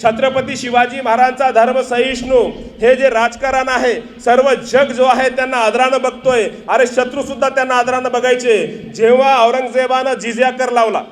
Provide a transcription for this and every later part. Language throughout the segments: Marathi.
छत्रपती शिवाजी महाराजांचा धर्म सहिष्णू. हे जे राजकारण आहे सर्व जग जो आहे त्यांना आदरानं बघतोय. अरे शत्रू सुद्धा त्यांना आदरानं बघायचे. जेव्हा औरंगजेबानं जिजिया कर लावला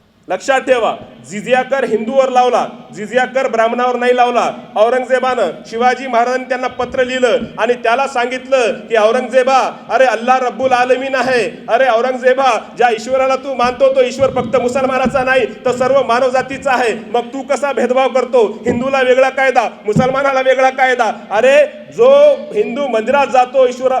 लक्षात ठेवा जिजिया कर हिंदूवर लावला जिजिया कर ब्राह्मणावर नाही लावला. औरंगजेबानं शिवाजी महाराजांनी त्यांना पत्र लिहिलं आणि त्याला सांगितलं की औरंगजेबा अरे अल्ला रब्बुल आलमीन आहे. अरे औरंगजेबा ज्या ईश्वराला तू मानतो तो ईश्वर फक्त मुसलमानाचा नाही तर सर्व मानव जातीचा आहे. मग तू कसा भेदभाव करतो? हिंदूला वेगळा कायदा मुसलमानाला वेगळा कायदा. अरे जो हिंदू मंदिरात जातो ईश्वरा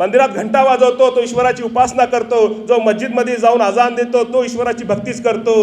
मंदिरात घंटा वाजवतो तो ईश्वराची उपासना करतो जो मस्जिदमध्ये जाऊन आजान देतो तो ईश्वराची भक्तीच करतो.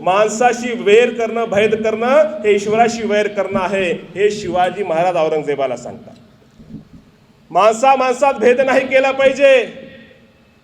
माणसाशी वैर करणं भैद करणं हे ईश्वराशी वैर करणं आहे हे शिवाजी महाराज औरंगजेबाला सांगतात. माणसा माणसात भेद नाही केला पाहिजे.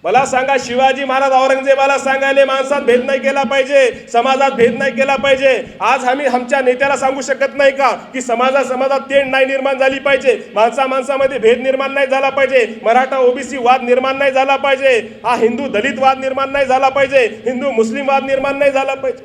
मला सांगा शिवाजी महाराज औरंगजेबाला सांगायले माणसात भेद नाही केला पाहिजे समाजात भेद नाही केला पाहिजे. आज आम्ही आमच्या नेत्याला सांगू शकत नाही का की समाजा समाजात तेढ नाही निर्माण झाली पाहिजे. माणसा माणसामध्ये भेद निर्माण नाही झाला पाहिजे. मराठा ओबीसी वाद निर्माण नाही झाला पाहिजे. हा हिंदू दलित वाद निर्माण नाही झाला पाहिजे. हिंदू मुस्लिम वाद निर्माण नाही झाला पाहिजे.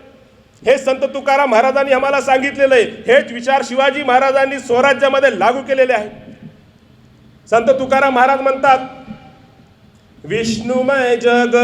हे संत तुकाराम महाराजांनी आम्हाला सांगितलेलं आहे. हेच विचार शिवाजी महाराजांनी स्वराज्यामध्ये लागू केलेले आहेत. संत तुकाराम महाराज म्हणतात विष्णुमय जग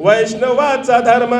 वैष्णवाचा धर्म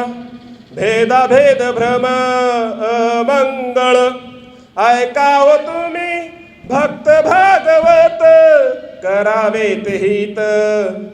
भेदाभेद भ्रम मंगळ ऐकाव तुम्ही भक्त भागवत करावेत हित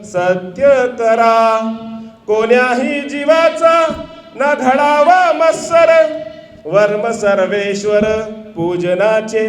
सत्य करा. कोण्याही जीवाचा न घडावा मत्सर वर्म सर्वेश्वर पूजनाचे.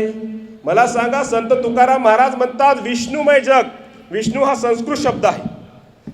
मला सांगा संत तुकाराम महाराज म्हणतात विष्णुमय जग विष्णू हा संस्कृत शब्द आहे.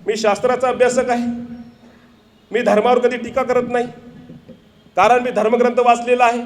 मी शास्त्राचा अभ्यासक आहे. मी धर्मावर कधी टीका करत नाही. कारण मी धर्मग्रंथ वाचलेला आहे.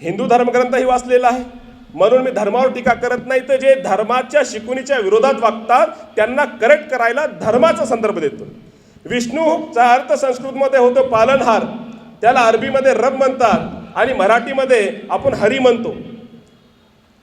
हिंदू धर्मग्रंथही वाचलेला आहे. म्हणून मी धर्मावर टीका करत नाही. तर जे धर्माच्या शिकवणीच्या विरोधात वागतात त्यांना करेक्ट करायला धर्माचा संदर्भ देतो. विष्णूचा अर्थ संस्कृतमध्ये होतो पालनहार. त्याला अरबीमध्ये रब म्हणतात आणि मराठीमध्ये आपण हरी म्हणतो.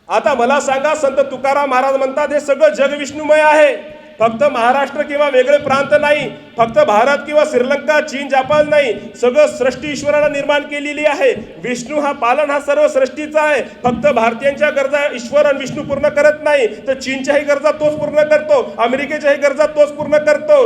आता मला सांगा संत तुकाराम महाराज म्हणतात हे सगळं जग विष्णुमय आहे. फक्त महाराष्ट्र किंवा वेगळे प्रांत नाही फक्त भारत किंवा श्रीलंका चीन जपान नाही सगळं सृष्टी ईश्वरानं निर्माण केलेली आहे. विष्णू हा पालन हा सर्व सृष्टीचा आहे. फक्त भारतीयांच्या गरजा ईश्वर आणि विष्णू पूर्ण करत नाही तर चीनच्याही गरजा तोच पूर्ण करतो अमेरिकेच्याही गरजा तोच पूर्ण करतो.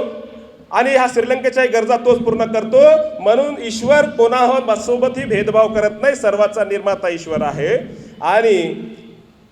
आणि ह्या श्रीलंकेच्याही गरजा तोच पूर्ण करतो. म्हणून ईश्वर कोणासोबतही भेदभाव करत नाही सर्वाचा निर्माता ईश्वर आहे. आणि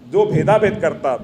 जो भेदाभेद करतात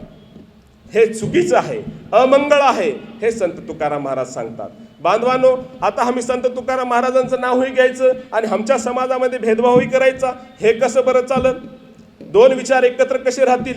हे चुकीचं आहे अमंगळ आहे हे संत तुकाराम महाराज सांगतात. बांधवानो आता आम्ही संत तुकाराम महाराजांचं नावही घ्यायचं आणि आमच्या समाजामध्ये भेदभावही करायचा हे कसं बरं चालत दोन विचार एकत्र कसे राहतील?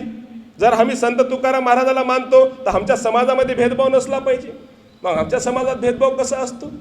जर आम्ही संत तुकाराम महाराजाला मानतो तर आमच्या समाजामध्ये भेदभाव नसला पाहिजे. मग आमच्या समाजात भेदभाव कसा असतो?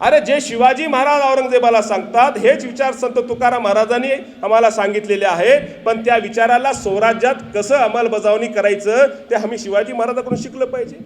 अरे जे शिवाजी महाराज औरंगजेबाला सांगतात हेच विचार संत तुकाराम महाराजांनी आम्हाला सांगितलेले आहे पण त्या विचाराला स्वराज्यात कसं अंमलबजावणी करायचं ते आम्ही शिवाजी महाराजाकडून शिकलं पाहिजे.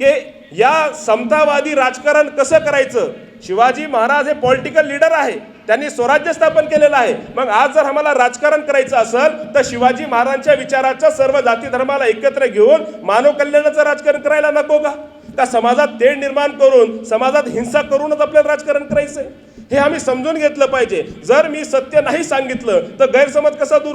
की या समतावादी राजकारण कसं करायचं? शिवाजी महाराज हे पॉलिटिकल लीडर आहे. त्यांनी स्वराज्य स्थापन केलेलं आहे. मग आज जर आम्हाला राजकारण करायचं असेल तर शिवाजी महाराजांच्या विचाराच्या सर्व जाती धर्माला एकत्र घेऊन मानव कल्याणाचं राजकारण करायला नको का? का समाजात तेढ निर्माण करून समाजात हिंसा करूनच आपल्याला राजकारण करायचं आहे हे आम्ही समजून घेतलं पाहिजे. जर मी सत्य नाही सांगितलं तर गैरसमज कसा दूर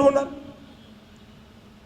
होणार?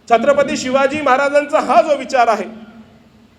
छत्रपती शिवाजी महाराजांचा हा जो विचार आहे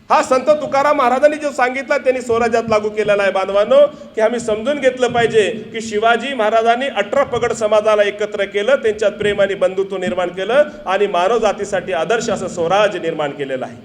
हा संत तुकाराम महाराजांनी जो सांगितला त्यांनी स्वराज्यात लागू केलेला आहे. बांधवांनो की आम्ही समजून घेतलं पाहिजे की शिवाजी महाराजांनी अठरा पगड समाजाला एकत्र केलं त्यांच्यात प्रेम आणि बंधुत्व निर्माण केलं आणि मानव जातीसाठी आदर्श असं स्वराज्य निर्माण केलेलं आहे.